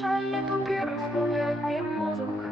Безжальні тобі розмовляє мій мозок.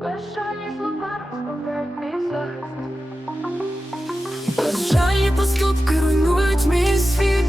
Безжальні. Безжальні поступки руйнують мій світ.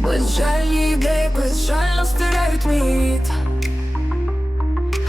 Безжальні ідеї безжально стирають мій рід.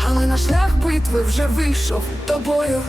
Але на шлях битви вже вийшов. Тобою.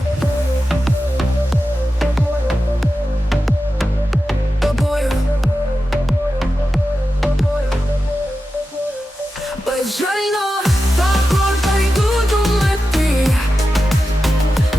Безжально та гордо йду до мети.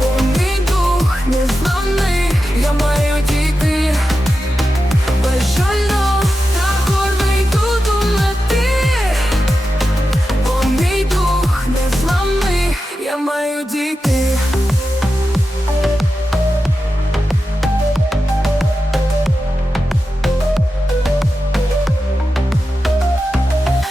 Бо мій дух незламний, я маю дійти Безжально та гордо йду до мети Бо мій дух незламний, я маю дійти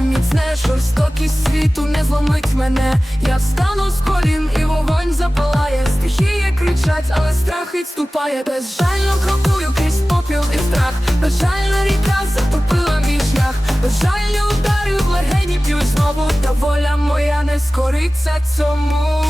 міцне жорстокість світу не зломить мене. Я встану з колін і вогонь запалає. Стихії кричать, але страх відступає. Безжально крокую крізь попіл і страх. Безжальна ріка затопила мій шлях. Безжальні удари в легені п'ють знову. Та воля моя не скориться цьому.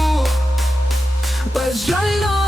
Безжально